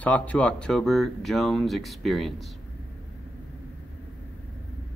Talk to October Jonez Experience.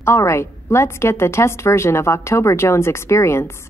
Alright, let's get the test version of October Jonez Experience.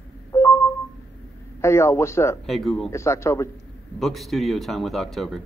Hey y'all, what's up? Hey Google, It's October. book studio time with October.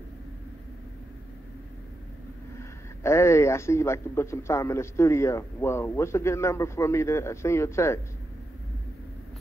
Hey, I see you like to book some time in the studio. Well, what's a good number for me to uh, send you a text?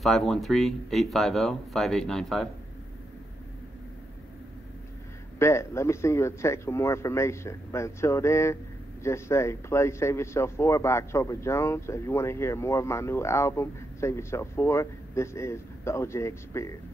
513 850 5895. Bet. Let me send you a text with more information. But until then, just say play Save Yourself For by October Jonez. If you want to hear more of my new album, Save Yourself For, this is the OJ Experience.